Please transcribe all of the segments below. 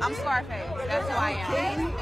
I'm Scarface. That's who I am.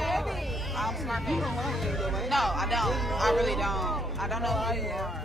I'm Scarface. No, I don't. I really don't. I don't know who you are.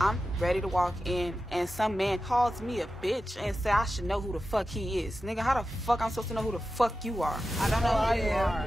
I'm ready to walk in, and some man calls me a bitch and say I should know who the fuck he is. Nigga, how the fuck I'm supposed to know who the fuck you are? I don't know who you are.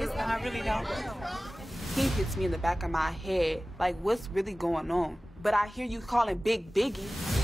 It's, I really don't. He hits me in the back of my head, like what's really going on? But I hear you calling Big Biggie.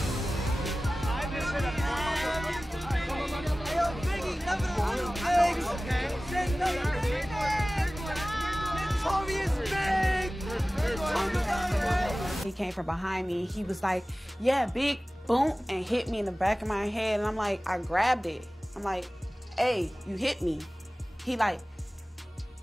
He came from behind me. He was like, yeah, big boom, and hit me in the back of my head. And I'm like, I grabbed it. I'm like, hey, you hit me. He like,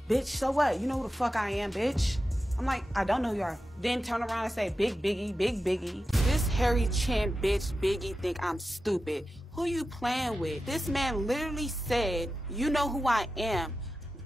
bitch, so what? You know who the fuck I am, bitch. I'm like, I don't know you are. Then turn around and say, Big Biggie, Big Biggie. This Harry Chan bitch Biggie think I'm stupid. Who you playing with? This man literally said, you know who I am.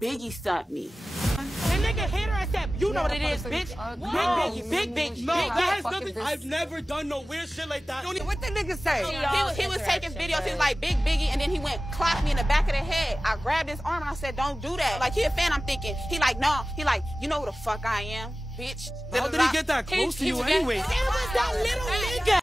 Biggie stumped me. The nigga hit her and said, you know what it is, bitch. Big Biggie, big Biggie, No, big that has nothing. I've never done no weird shit like that. Even- What the nigga say? He, was- he was taking videos. He was like, Big Biggie, and then he went, clocked me in the back of the head. I grabbed his arm and I said, don't do that. Like, he a fan, I'm thinking. He like, no. He like, you know who the fuck I am, bitch. How did he get that close to you anyway? It was that little nigga.